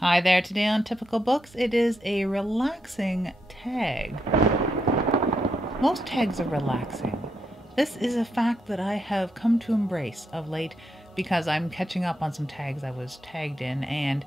Hi there, today on Typical Books, it is a relaxing tag. Most tags are relaxing. This is a fact that I have come to embrace of late because I'm catching up on some tags I was tagged in, and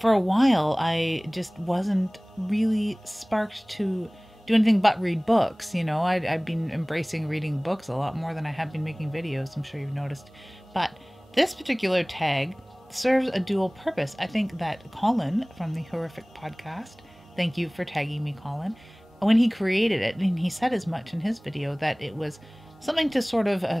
for a while I just wasn't really sparked to do anything but read books. You know, i have been embracing reading books a lot more than I have been making videos, I'm sure you've noticed. But this particular tag serves a dual purpose. I think that Colin from the Horrific Podcast, thank you for tagging me, Colin, when he created it, and he said as much in his video that it was something to sort of uh,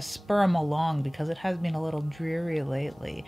spur him along because it has been a little dreary lately.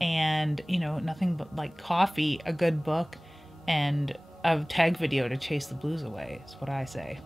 And, you know, nothing but like coffee, a good book, and a tag video to chase the blues away, is what I say.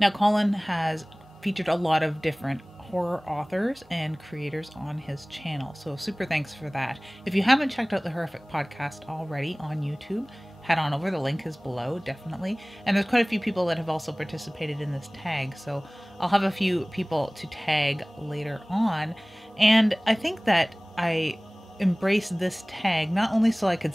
Now, Colin has featured a lot of different horror authors and creators on his channel. So super thanks for that. If you haven't checked out the Horrific podcast already on YouTube, head on over. The link is below, definitely. And there's quite a few people that have also participated in this tag. So I'll have a few people to tag later on. And I think that I embrace this tag not only so I could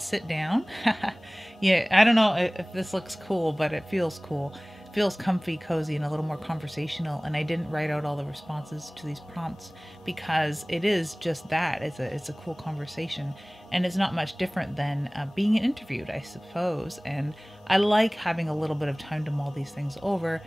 sit down. yeah, I don't know if this looks cool, but it feels cool feels comfy, cozy, and a little more conversational. And I didn't write out all the responses to these prompts because it is just that. It's a it's a cool conversation, and it's not much different than uh, being interviewed, I suppose. And I like having a little bit of time to mull these things over,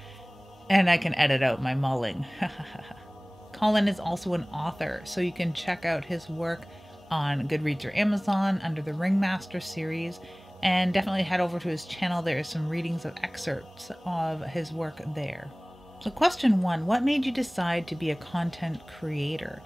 and I can edit out my mulling. Colin is also an author, so you can check out his work on Goodreads or Amazon under the Ringmaster series and definitely head over to his channel. There is some readings of excerpts of his work there. So, question one What made you decide to be a content creator?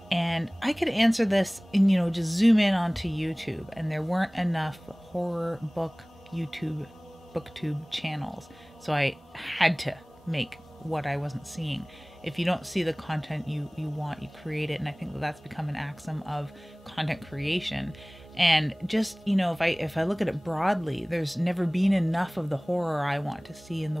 And I could answer this and, you know, just zoom in onto YouTube, and there weren't enough horror book YouTube, booktube channels. So I had to make what I wasn't seeing. If you don't see the content you, you want, you create it. And I think that that's become an axiom of content creation and just you know if i if i look at it broadly there's never been enough of the horror i want to see in the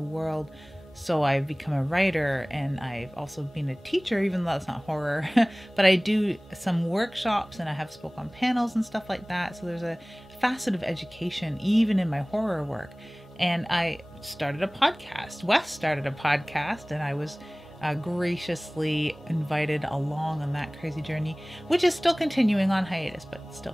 world. So i've become a writer and i've also been a teacher even though that's not horror. But i do some workshops and i have spoke on panels and stuff like that. So there's a facet of education even in my horror work. And i started a podcast. Wes started a podcast and i was uh, graciously invited along on that crazy journey, which is still continuing on hiatus, but still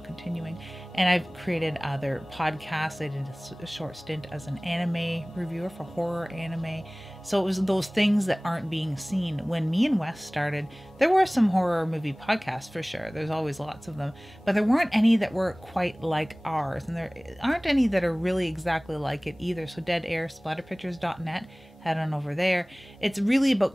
continuing. And I've created other podcasts. I did a short stint as an anime reviewer for horror anime. So it was those things that aren't being seen. When me and Wes started, there were some horror movie podcasts for sure. There's always lots of them, but there weren't any that were quite like ours, and there aren't any that are really exactly like it either. So Dead Air, Splatterpictures.net head on over there. It's really about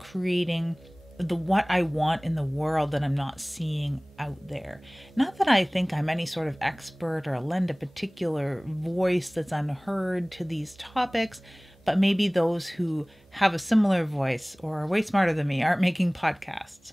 creating the what I want in the world that I'm not seeing out there. Not that I think I'm any sort of expert or lend a particular voice that's unheard to these topics, but maybe those who have a similar voice or are way smarter than me aren't making podcasts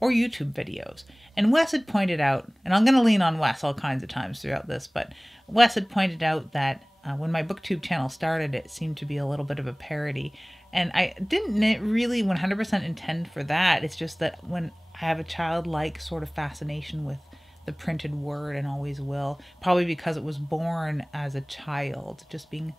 or YouTube videos. And Wes had pointed out, and I'm going to lean on Wes all kinds of times throughout this, but Wes had pointed out that uh, when my booktube channel started it seemed to be a little bit of a parody and i didn't really 100% intend for that it's just that when i have a childlike sort of fascination with the printed word and always will probably because it was born as a child just being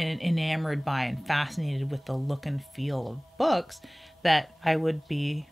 enamored by and fascinated with the look and feel of books that i would be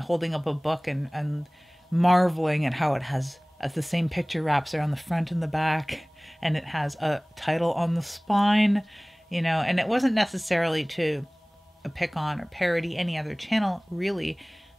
holding up a book and, and marveling at how it has as the same picture wraps around the front and the back and it has a title on the spine, you know, and it wasn't necessarily to pick on or parody any other channel, really.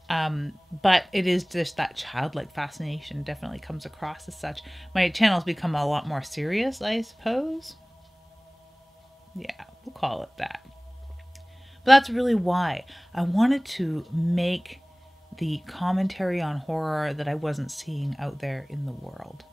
Um, but it is just that childlike fascination definitely comes across as such. My channel's become a lot more serious, I suppose. Yeah, we'll call it that. But that's really why I wanted to make the commentary on horror that I wasn't seeing out there in the world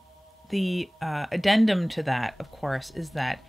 the uh, addendum to that, of course, is that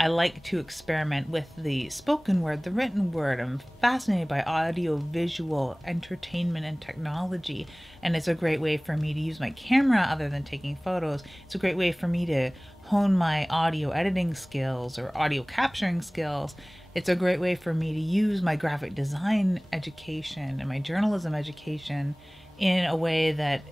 I like to experiment with the spoken word, the written word. I'm fascinated by audio visual entertainment and technology, and it's a great way for me to use my camera other than taking photos. It's a great way for me to hone my audio editing skills or audio capturing skills. It's a great way for me to use my graphic design education and my journalism education in a way that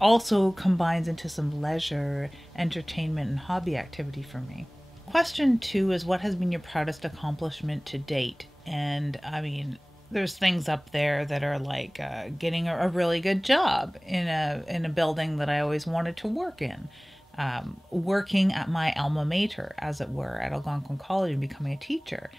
also combines into some leisure, entertainment, and hobby activity for me. Question two is what has been your proudest accomplishment to date? And I mean, there's things up there that are like uh, getting a, really good job in a in a building that I always wanted to work in, um, working at my alma mater, as it were, at Algonquin College and becoming a teacher,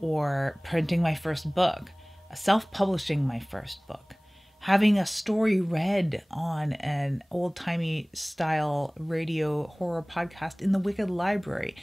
or printing my first book, self-publishing my first book, having a story read on an old-timey style radio horror podcast in the Wicked Library.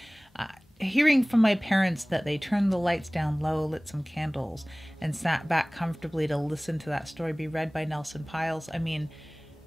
Hearing from my parents that they turned the lights down low, lit some candles, and sat back comfortably to listen to that story be read by Nelson Pyles, I mean,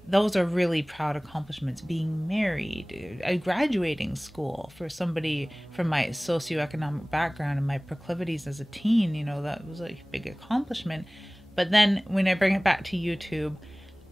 those are really proud accomplishments. Being married, uh, graduating school for somebody from my socioeconomic background and my proclivities as a teen, you know, that was a big accomplishment. But then when I bring it back to YouTube,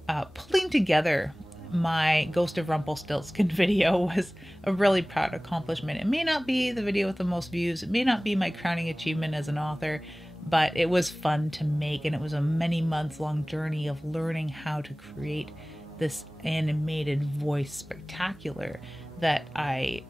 uh, pulling together my Ghost of Rumpelstiltskin video was a really proud accomplishment. It may not be the video with the most views, it may not be my crowning achievement as an author, but it was fun to make and it was a many months long journey of learning how to create this animated voice spectacular that I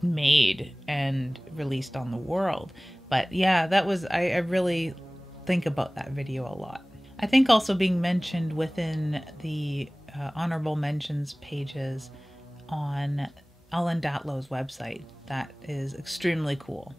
made and released on the world. But yeah, that was, I, I really think about that video a lot. I think also being mentioned within the uh, honorable mentions pages on Ellen Datlow's website. That is extremely cool.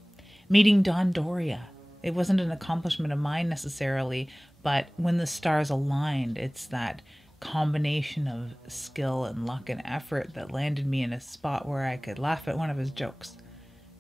Meeting Don Doria. It wasn't an accomplishment of mine necessarily, but when the stars aligned, it's that combination of skill and luck and effort that landed me in a spot where I could laugh at one of his jokes.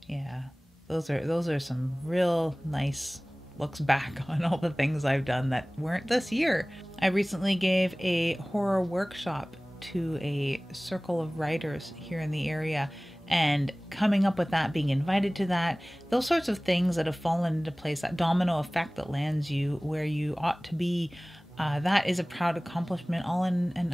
Yeah, those are those are some real nice looks back on all the things I've done that weren't this year. I recently gave a horror workshop to a circle of writers here in the area and coming up with that, being invited to that, those sorts of things that have fallen into place, that domino effect that lands you where you ought to be, uh, that is a proud accomplishment all in and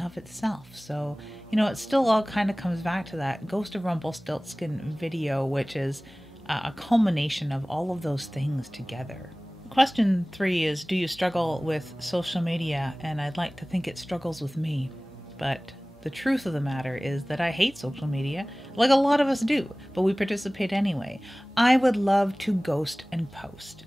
of itself. So, you know, it still all kind of comes back to that Ghost of Rumpelstiltskin video, which is uh, a culmination of all of those things together. Question three is Do you struggle with social media? And I'd like to think it struggles with me. But the truth of the matter is that I hate social media, like a lot of us do, but we participate anyway. I would love to ghost and post.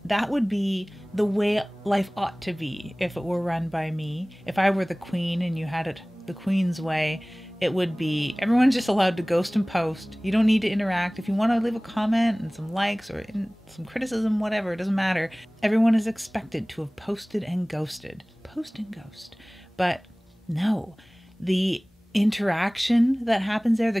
That would be the way life ought to be if it were run by me. If I were the queen and you had it the queen's way, it would be everyone's just allowed to ghost and post. You don't need to interact. If you want to leave a comment and some likes or some criticism, whatever, it doesn't matter. Everyone is expected to have posted and ghosted. Post and ghost. But no, the interaction that happens there, the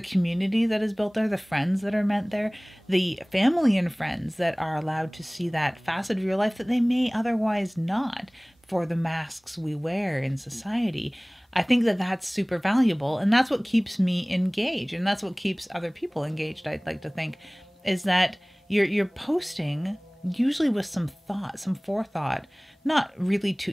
community that is built there, the friends that are met there, the family and friends that are allowed to see that facet of your life that they may otherwise not for the masks we wear in society. I think that that's super valuable and that's what keeps me engaged and that's what keeps other people engaged. I'd like to think is that you're you're posting usually with some thought, some forethought, not really to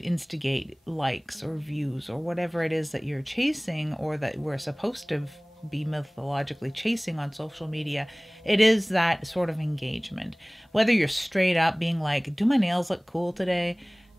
instigate likes or views or whatever it is that you're chasing or that we're supposed to be mythologically chasing on social media. It is that sort of engagement. Whether you're straight up being like, do my nails look cool today?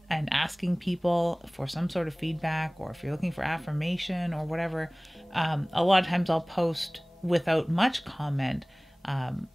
and asking people for some sort of feedback or if you're looking for affirmation or whatever, um, a lot of times I'll post without much comment um,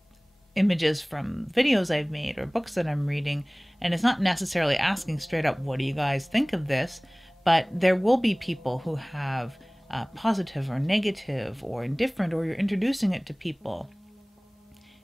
images from videos I've made or books that I'm reading. And it's not necessarily asking straight up, what do you guys think of this? But there will be people who have uh, positive or negative or indifferent, or you're introducing it to people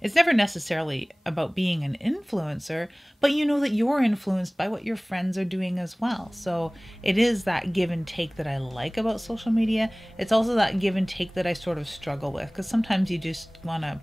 it's never necessarily about being an influencer, but you know that you're influenced by what your friends are doing as well. So it is that give and take that I like about social media. It's also that give and take that I sort of struggle with because sometimes you just want to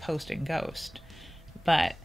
post and ghost. But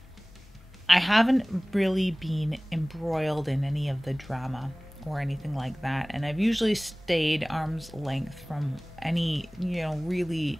I haven't really been embroiled in any of the drama or anything like that. And I've usually stayed arm's length from any, you know, really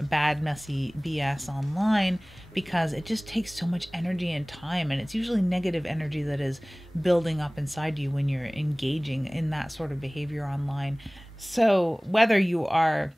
bad, messy BS online because it just takes so much energy and time. And it's usually negative energy that is building up inside you when you're engaging in that sort of behavior online. So, whether you are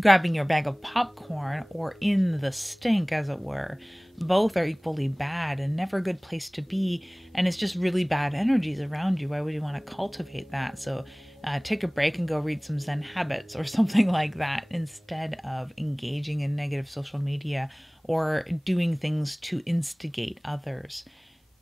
grabbing your bag of popcorn or in the stink, as it were, both are equally bad and never a good place to be. And it's just really bad energies around you. Why would you want to cultivate that? So, uh, take a break and go read some Zen habits or something like that instead of engaging in negative social media or doing things to instigate others.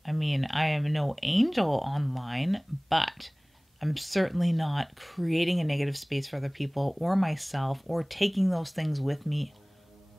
I mean, I am no angel online, but I'm certainly not creating a negative space for other people or myself or taking those things with me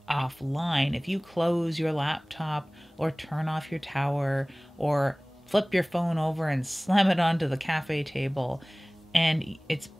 offline. If you close your laptop or turn off your tower or flip your phone over and slam it onto the cafe table and it's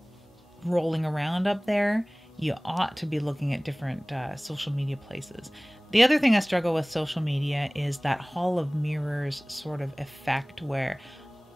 rolling around up there, you ought to be looking at different uh, social media places. The other thing I struggle with social media is that hall of mirrors sort of effect where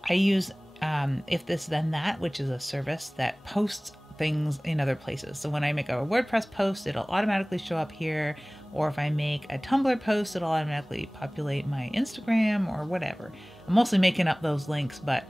I use um, if this then that, which is a service that posts things in other places. So when I make a WordPress post, it'll automatically show up here. Or if I make a Tumblr post, it'll automatically populate my Instagram or whatever. I'm mostly making up those links, but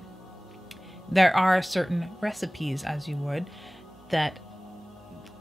there are certain recipes, as you would, that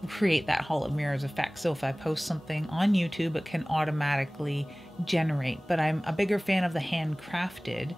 create that hall of mirrors effect. So if I post something on YouTube, it can automatically generate. But I'm a bigger fan of the handcrafted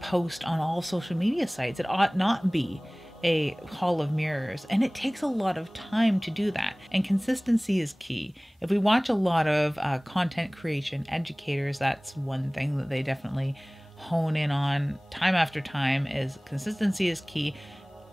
post on all social media sites. It ought not be a hall of mirrors and it takes a lot of time to do that and consistency is key if we watch a lot of uh, content creation educators that's one thing that they definitely hone in on time after time is consistency is key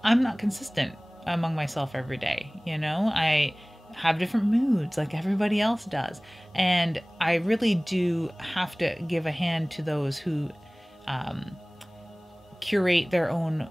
i'm not consistent among myself every day. You know, I have different moods like everybody else does. And I really do have to give a hand to those who um, curate their own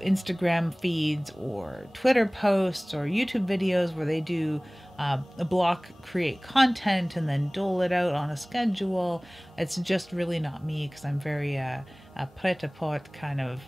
Instagram feeds or Twitter posts or YouTube videos where they do uh, a block create content and then dole it out on a schedule. It's just really not me because I'm very uh, a pret-a-pot kind of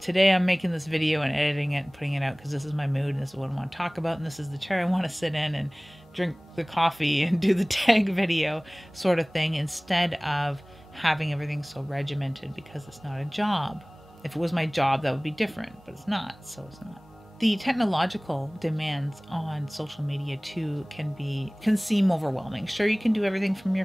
today I'm making this video and editing it and putting it out because this is my mood and this is what I want to talk about and this is the chair I want to sit in and drink the coffee and do the tag video sort of thing instead of having everything so regimented because it's not a job. If it was my job, that would be different, but it's not, so it's not. The technological demands on social media too can be can seem overwhelming. Sure, you can do everything from your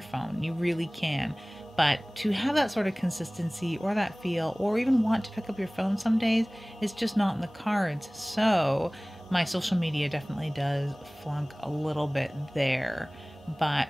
phone, you really can, but to have that sort of consistency or that feel, or even want to pick up your phone some days, is just not in the cards. So my social media definitely does flunk a little bit there. But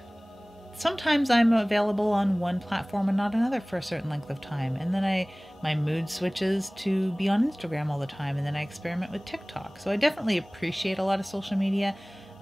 sometimes I'm available on one platform and not another for a certain length of time. And then I my mood switches to be on Instagram all the time and then I experiment with TikTok. So I definitely appreciate a lot of social media.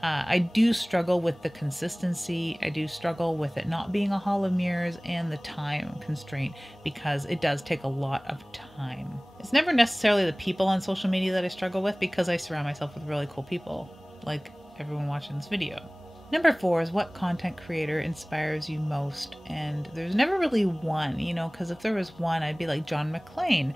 Uh, I do struggle with the consistency. I do struggle with it not being a hall of mirrors and the time constraint because it does take a lot of time. It's never necessarily the people on social media that I struggle with because I surround myself with really cool people, like everyone watching this video. Number four is what content creator inspires you most? And there's never really one, you know, because if there was one, I'd be like John McClane,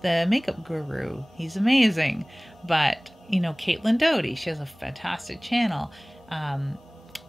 the makeup guru. He's amazing. But, you know, Caitlin Doughty, she has a fantastic channel. Um,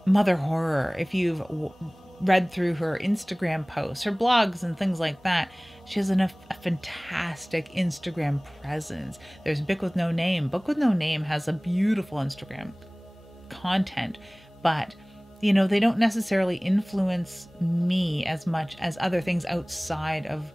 Mother Horror, if you've read through her Instagram posts, her blogs, and things like that, she has an, a fantastic Instagram presence. There's Book with No Name. Book with No Name has a beautiful Instagram content but you know they don't necessarily influence me as much as other things outside of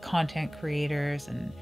content creators and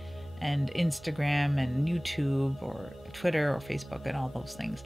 and Instagram and YouTube or Twitter or Facebook and all those things.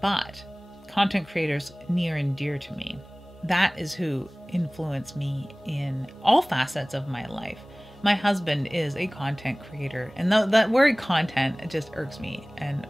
But content creators near and dear to me. That is who influence me in all facets of my life. My husband is a content creator, and th- that word content just irks me. And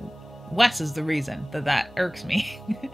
Wes is the reason that that irks me.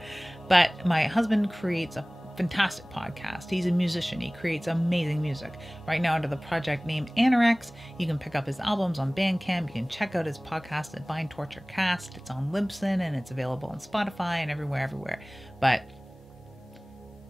But my husband creates a fantastic podcast. He's a musician. He creates amazing music. Right now, under the project name Aenorex, you can pick up his albums on Bandcamp. You can check out his podcast at BindTortureKast. It's on Libsyn and it's available on Spotify and everywhere, everywhere. But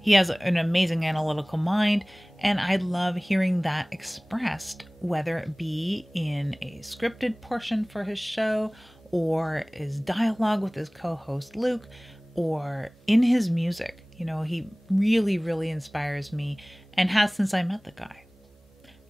he has an amazing analytical mind, and I love hearing that expressed, whether it be in a scripted portion for his show or his dialogue with his co host Luke or in his music. You know, he really, really inspires me and has since I met the guy.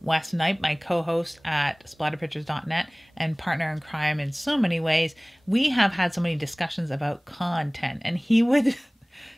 Wes Knight, my co host at splatterpictures.net and partner in crime in so many ways, we have had so many discussions about content, and he would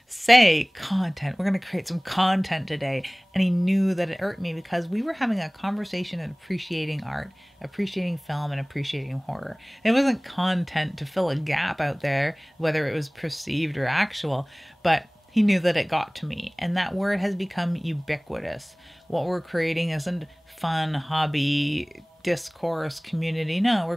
say content. We're going to create some content today. And he knew that it irked me because we were having a conversation and appreciating art, appreciating film, and appreciating horror. It wasn't content to fill a gap out there, whether it was perceived or actual, but he knew that it got to me. And that word has become ubiquitous. What we're creating isn't fun, hobby, discourse, community. No, we're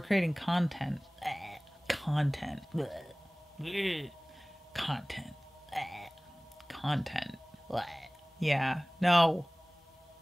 creating content. Content. Content content. Yeah, no.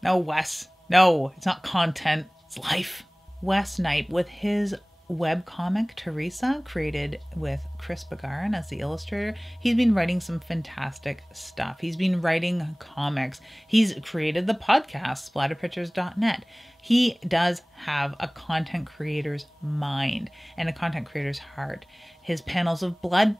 No, Wes. No, it's not content, it's life. Wes Knipe, with his webcomic Theresa, created with Chris Bagarin as the illustrator, he's been writing some fantastic stuff. He's been writing comics. He's created the podcast, splatterpictures.net. He does have a content creator's mind and a content creator's heart. His Panels of Blood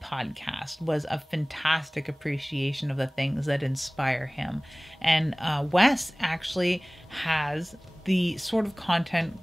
podcast was a fantastic appreciation of the things that inspire him. And uh, Wes actually has the sort of content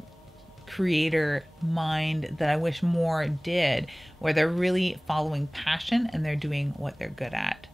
creator mind that I wish more did, where they're really following passion and they're doing what they're good at.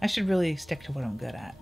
I should really stick to what I'm good at.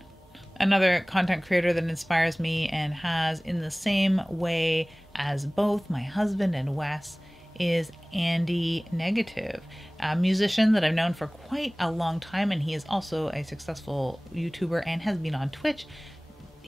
Another content creator that inspires me and has, in the same way as both my husband and Wes, is Anndy Negative, a musician that I've known for quite a long time, and he is also a successful YouTuber and has been on Twitch.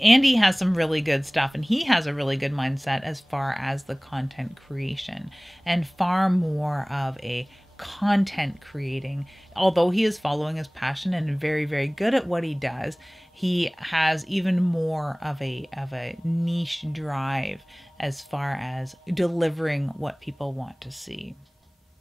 Andy has some really good stuff, and he has a really good mindset as far as the content creation, and far more of a content creating. Although he is following his passion and very, very good at what he does, he has even more of a of a niche drive as far as delivering what people want to see.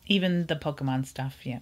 Even the Pokemon stuff, yeah.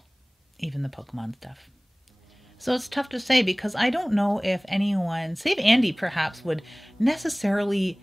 Even the Pokemon stuff. So it's tough to say because I don't know if anyone, save Andy perhaps, would necessarily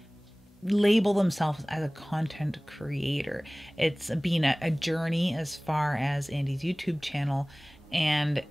label themselves as a content creator. It's been a, a journey as far as Andy's YouTube channel and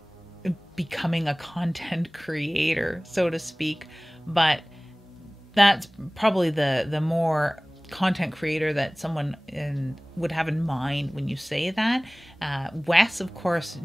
becoming a content creator, so to speak. But that's probably the the more content creator that someone in, would have in mind when you say that. Uh, Wes, of course,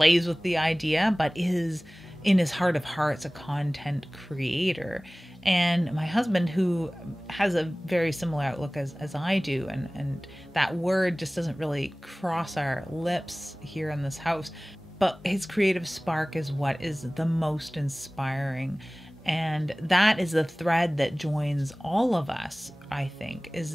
plays with the idea, but is in his heart of hearts a content creator. And my husband, who has a very similar outlook as, as I do, and, and that word just doesn't really cross our lips here in this house, but his creative spark is what is the most inspiring and that is the thread that joins all of us, I think, is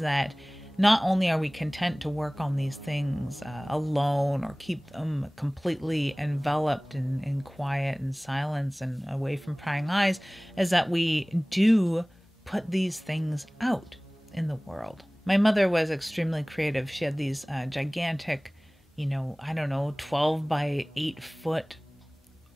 that not only are we content to work on these things uh, alone or keep them completely enveloped in, in quiet and silence and away from prying eyes, is that we do put these things out in the world. My mother was extremely creative. She had these uh, gigantic, you know, I don't know, 12 by 8 foot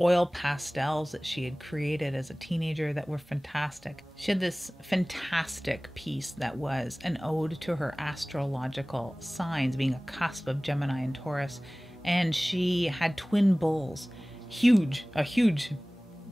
oil pastels that she had created as a teenager that were fantastic. She had this fantastic piece that was an ode to her astrological signs, being a cusp of Gemini and Taurus. And she had twin bulls, huge, a huge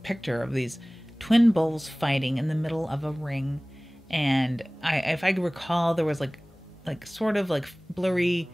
picture of these twin bulls fighting in the middle of a ring. And I, if I recall, there was like, like sort of like blurry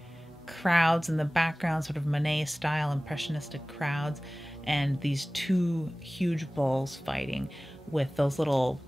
crowds in the background, sort of Monet style impressionistic crowds and these two huge bulls fighting with those little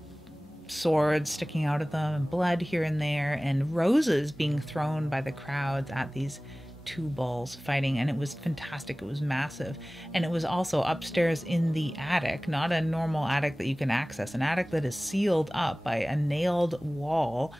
swords sticking out of them and blood here and there and roses being thrown by the crowds at these two bulls fighting. And it was fantastic. It was massive. And it was also upstairs in the attic not a normal attic that you can access an attic that is sealed up by a nailed wall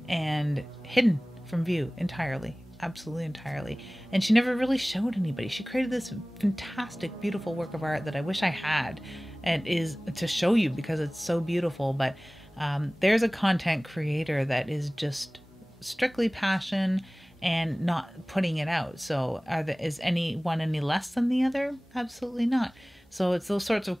and hidden from view entirely absolutely entirely. And she never really showed anybody. She created this fantastic, beautiful work of art that I wish I had and is to show you because it's so beautiful. But um, there's a content creator that is just strictly passion and not putting it out. So are any one any less than the other? Absolutely not. So it's those sorts of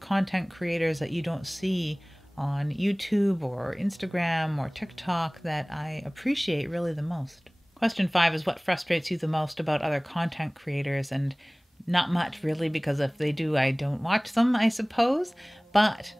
content creators that you don't see on YouTube or Instagram or TikTok that I appreciate really the most. Question five is what frustrates you the most about other content creators? And not much really, because if they do, I don't watch them, I suppose. But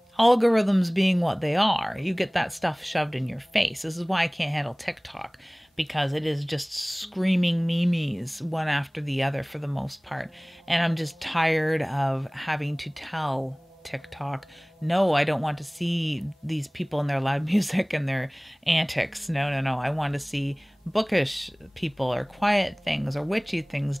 algorithms being what they are, you get that stuff shoved in your face. This is why I can't handle TikTok. because it is just screaming memes one after the other for the most part. And I'm just tired of having to tell TikTok, no, I don't want to see these people and their loud music and their antics. No, no, no. I want to see bookish people or quiet things or witchy things,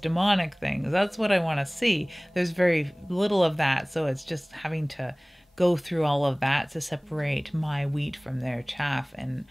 demonic things. That's what I want to see. There's very little of that. So it's just having to go through all of that to separate my wheat from their chaff. And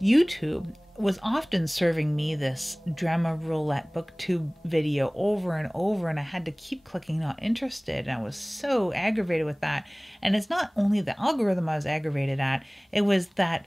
YouTube was often serving me this drama roulette booktube video over and over and i had to keep clicking not interested and i was so aggravated with that and it's not only the algorithm i was aggravated at it was that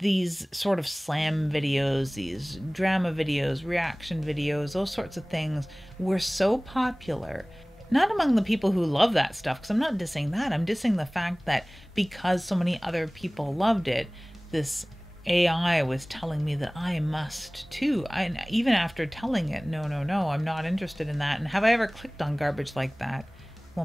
these sort of slam videos, these drama videos, reaction videos, those sorts of things were so popular. Not among the people who love that stuff, because I'm not dissing that. I'm dissing the fact that because so many other people loved it, this AI was telling me that I must too. I, even after telling it, no, no, no, I'm not interested in that. And have I ever clicked on garbage like that? Well,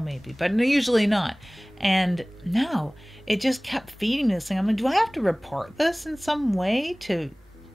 maybe, but usually not. And now it just kept feeding this thing. I'm like, do I have to report this in some way to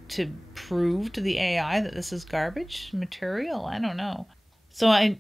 to prove to the AI that this is garbage material? I don't know. So I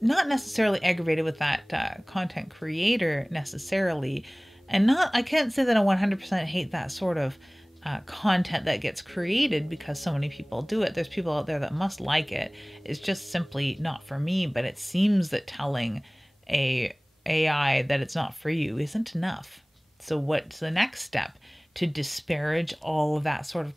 not necessarily aggravated with that uh, content creator necessarily, and not I can't say that I 100% hate that sort of uh, content that gets created because so many people do it. There's people out there that must like it. It's just simply not for me. But it seems that telling a AI that it's not for you isn't enough. So what's the next step? To disparage all of that sort of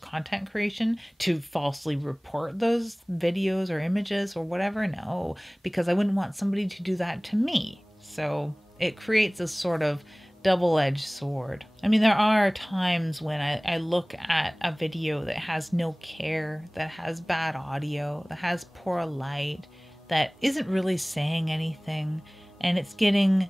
content creation, to falsely report those videos or images or whatever? No, because I wouldn't want somebody to do that to me. So it creates a sort of double edged sword. I mean, there are times when I, I look at a video that has no care, that has bad audio, that has poor light, that isn't really saying anything, and it's getting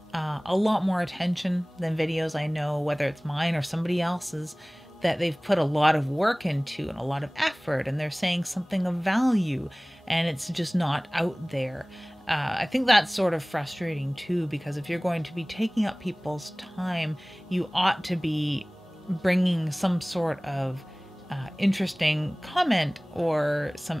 uh, a lot more attention than videos I know, whether it's mine or somebody else's, that they've put a lot of work into and a lot of effort, and they're saying something of value, and it's just not out there. Uh, I think that's sort of frustrating too, because if you're going to be taking up people's time, you ought to be bringing some sort of uh, interesting comment or some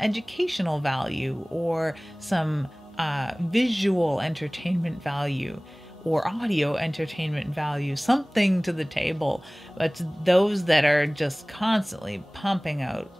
educational value or some uh, visual entertainment value or audio entertainment value, something to the table. But those that are just constantly pumping out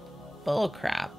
bullcrap.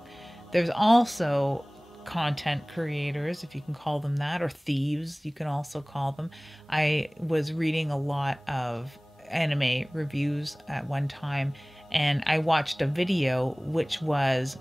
There's also content creators, if you can call them that, or thieves, you can also call them. I was reading a lot of anime reviews at one time, and I watched a video which was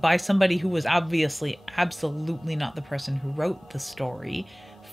by somebody who was obviously absolutely not the person who wrote the story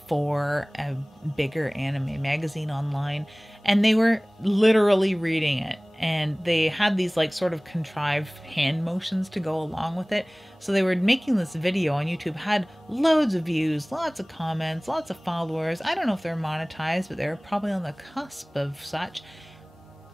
for a bigger anime magazine online and they were literally reading it and they had these like sort of contrived hand motions to go along with it. So they were making this video on youtube had loads of views lots of comments lots of followers. I don't know if they're monetized but they're probably on the cusp of such.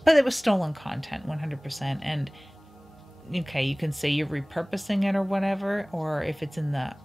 But it was stolen content 100% and okay, you can say you're repurposing it or whatever, or if it's in the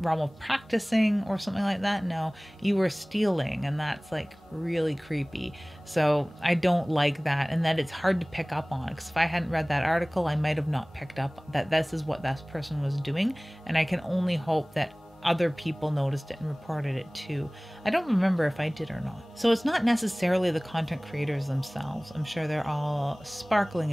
realm of practicing or something like that. No, you were stealing, and that's like really creepy. So I don't like that, and that it's hard to pick up on. Because if I hadn't read that article, I might have not picked up that this is what that person was doing, and I can only hope that other people noticed it and reported it too. I don't remember if I did or not. So it's not necessarily the content creators themselves. I'm sure they're all sparkling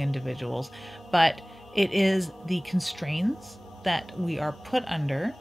individuals, but it is the constraints that we are put under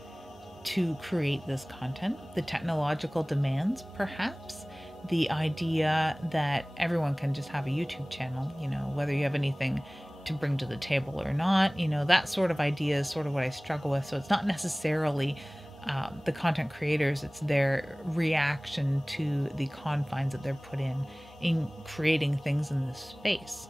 to create this content, the technological demands, perhaps, the idea that everyone can just have a YouTube channel, you know, whether you have anything to bring to the table or not, you know, that sort of idea is sort of what I struggle with. So it's not necessarily um, the content creators, it's their reaction to the confines that they're put in in creating things in this space.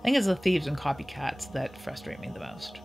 I think it's the thieves and copycats that frustrate me the most.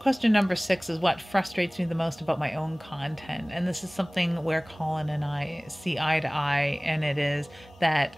Question number six is what frustrates me the most about my own content. And this is something where Colin and I see eye to eye, and it is that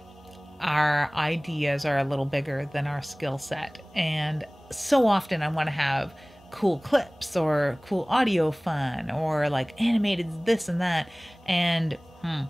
our ideas are a little bigger than our skill set. And so often I want to have cool clips or cool audio fun or like animated this and that. And hmm,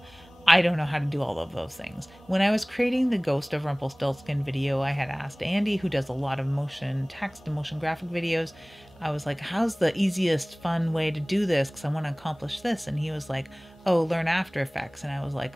I don't know how to do all of those things. When I was creating the Ghost of Rumpelstiltskin video, I had asked Andy, who does a lot of motion text and motion graphic videos, I was like, how's the easiest, fun way to do this? Because I want to accomplish this. And he was like, oh, learn After Effects. And I was like,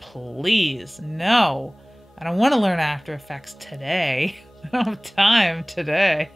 please, no. I don't want to learn After Effects today. I don't have time today.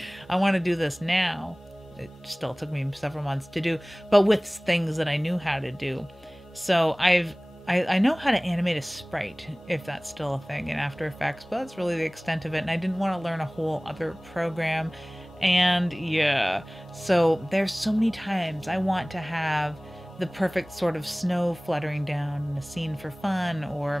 I want to do this now. It still took me several months to do, but with things that I knew how to do. So I've I, I know how to animate a sprite, if that's still a thing in After Effects, but that's really the extent of it. And I didn't want to learn a whole other program. And yeah, so there's so many times I want to have the perfect sort of snow fluttering down in a scene for fun, or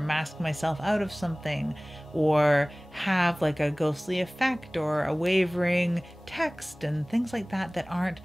mask myself out of something, or have like a ghostly effect or a wavering text and things like that that aren't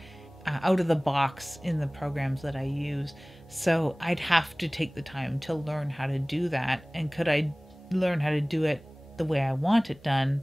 uh, out of the box in the programs that I use. So I'd have to take the time to learn how to do that. And could I learn how to do it the way I want it done?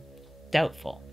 Doubtful.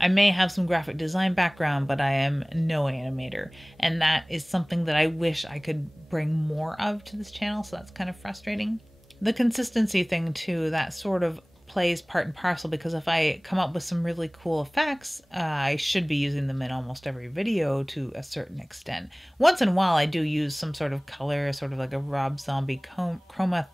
I may have some graphic design background, but I am no animator. And that is something that I wish I could bring more of to this channel, so that's kind of frustrating. The consistency thing, too, that sort of plays part and parcel because if I come up with some really cool effects, uh, I should be using them in almost every video to a certain extent. Once in a while, I do use some sort of color, sort of like a Rob Zombie chroma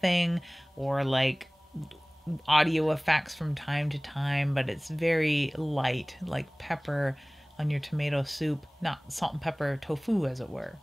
thing, or like audio effects from time to time, but it's very light, like pepper on your tomato soup, not salt and pepper tofu, as it were,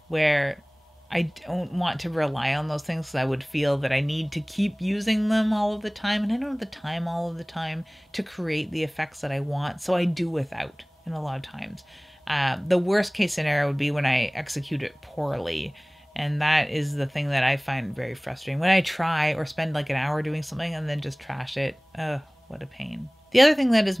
where I don't want to rely on those things because I would feel that I need to keep using them all of the time, and I don't have the time all of the time to create the effects that I want, so I do without in a lot of times. Uh, the worst case scenario would be when I execute it poorly and that is the thing that I find very frustrating. When I try or spend like an hour doing something and then just trash it, ugh, what a pain. The other thing that is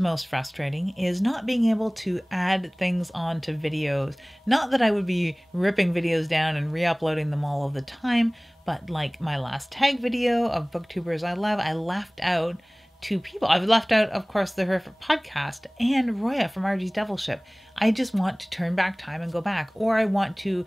most frustrating is not being able to add things onto videos. Not that I would be ripping videos down and re-uploading them all of the time, but like my last tag video of booktubers I love, I left out two people. I've left out, of course, the Her podcast and Roya from RG's Devilship. I just want to turn back time and go back, or I want to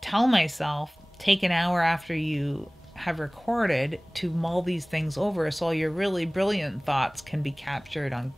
tell myself take an hour after you have recorded to mull these things over so all your really brilliant thoughts can be captured on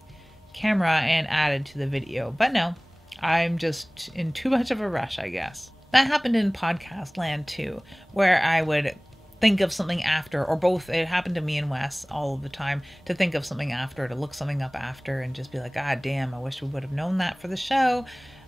camera and added to the video. But no, I'm just in too much of a rush, I guess. That happened in podcast land too, where I would think of something after, or both. It happened to me and Wes all the time to think of something after, to look something up after, and just be like, God damn, I wish we would have known that for the show.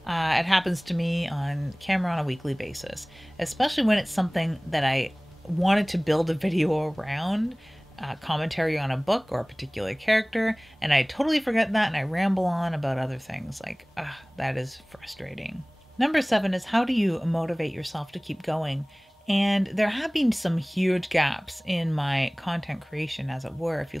Uh, it happens to me on camera on a weekly basis, especially when it's something that I wanted to build a video around. Uh, commentary on a book or a particular character, and I totally forget that and I ramble on about other things. Like, ugh, that is frustrating. Number seven is how do you motivate yourself to keep going? And there have been some huge gaps in my content creation, as it were. If you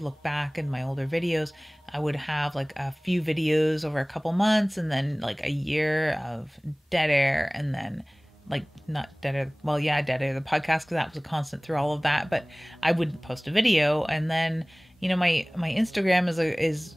look back in my older videos, I would have like a few videos over a couple months and then like a year of dead air and then like not dead air well yeah dead air the podcast because that was a constant through all of that but i wouldn't post a video and then you know my my instagram is a is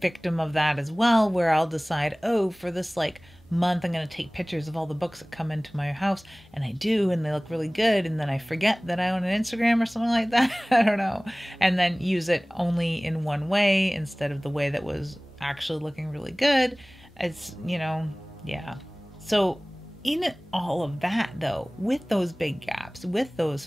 victim of that as well where i'll decide oh for this like month I'm going to take pictures of all the books that come into my house and I do and they look really good and then I forget that I own an Instagram or something like that. I don't know. And then use it only in one way instead of the way that was actually looking really good. It's, you know, yeah. So in all of that though, with those big gaps, with those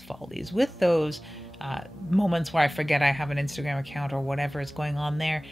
follies, with those uh, moments where I forget I have an Instagram account or whatever is going on there,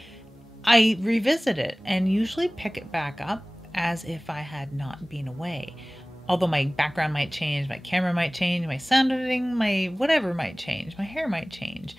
I revisit it and usually pick it back up as if I had not been away. Although my background might change, my camera might change, my sound editing, my whatever might change, my hair might change.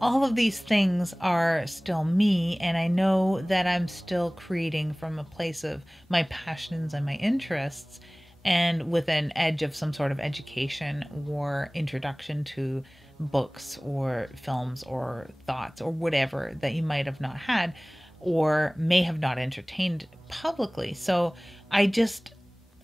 All of these things are still me, and I know that I'm still creating from a place of my passions and my interests, and with an edge of some sort of education or introduction to books or films or thoughts or whatever that you might have not had or may have not entertained publicly. So I just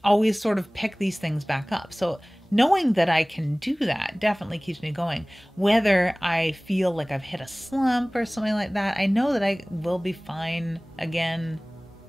always sort of pick these things back up. So knowing that I can do that definitely keeps me going. Whether I feel like I've hit a slump or something like that, I know that I will be fine again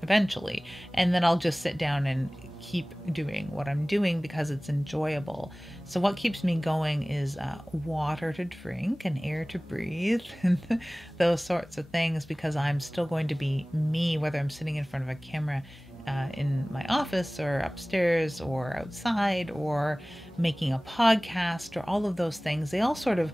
eventually. And then I'll just sit down and keep doing what I'm doing because it's enjoyable. So, what keeps me going is uh, water to drink and air to breathe and those sorts of things because I'm still going to be me, whether I'm sitting in front of a camera uh, in my office or upstairs or outside or making a podcast or all of those things. They all sort of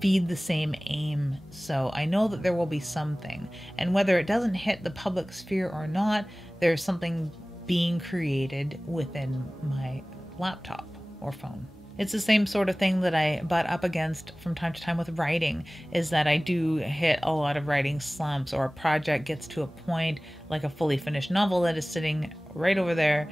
feed the same aim. So I know that there will be something. And whether it doesn't hit the public sphere or not, there's something being created within my laptop or phone. It's the same sort of thing that I butt up against from time to time with writing is that I do hit a lot of writing slumps or a project gets to a point like a fully finished novel that is sitting right over there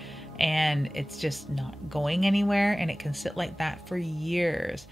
and it's just not going anywhere and it can sit like that for years.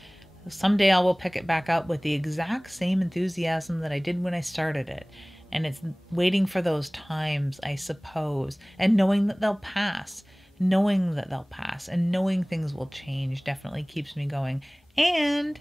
Someday I will pick it back up with the exact same enthusiasm that I did when I started it. And it's waiting for those times, I suppose, and knowing that they'll pass knowing that they'll pass and knowing things will change definitely keeps me going. And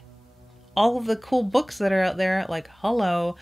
all of the cool books that are out there, like, hello,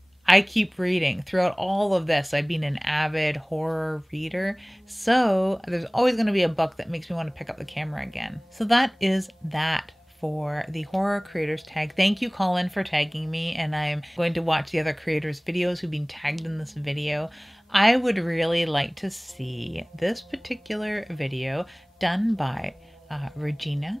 I keep reading. Throughout all of this, I've been an avid horror reader. So there's always going to be a book that makes me want to pick up the camera again. So that is that for the horror creators tag. Thank you, Colin, for tagging me, and I'm going to watch the other creators' videos who've been tagged in this video. I would really like to see this particular video done by uh, Regina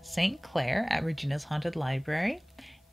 St. Clair at Regina's Haunted Library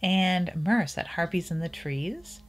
and Merce at Harpies in the Trees,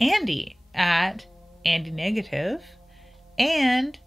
Anndy at Anndy Negative, and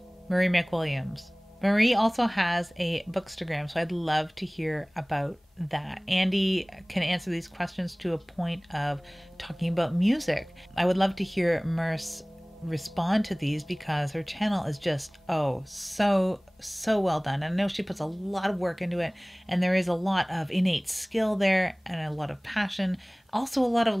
Marie McWilliams. Marie also has a bookstagram, so I'd love to hear about that. Anndy can answer these questions to a point of talking about music. I would love to hear Merce respond to these because her channel is just oh so so well done. I know she puts a lot of work into it and there is a lot of innate skill there and a lot of passion also a lot of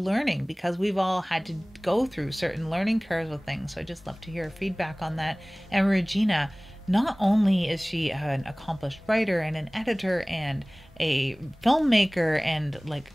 learning because we've all had to go through certain learning curves with things. So i just love to hear feedback on that. And regina not only is she an accomplished writer and an editor and a filmmaker and like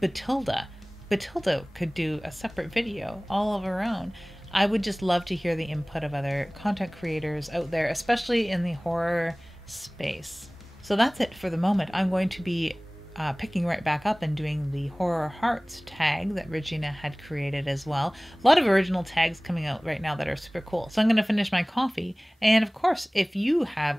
batilda batilda could do a separate video all of her own I would just love to hear the input of other content creators out there, especially in the horror space. So that's it for the moment. I'm going to be uh, picking right back up and doing the Horror Hearts tag that Regina had created as well. A lot of original tags coming out right now that are super cool. So I'm going to finish my coffee. And of course, if you have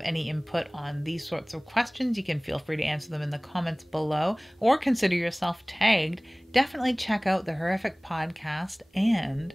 any input on these sorts of questions, you can feel free to answer them in the comments below or consider yourself tagged. Definitely check out the Horrific Podcast and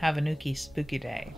have a nookie spooky day.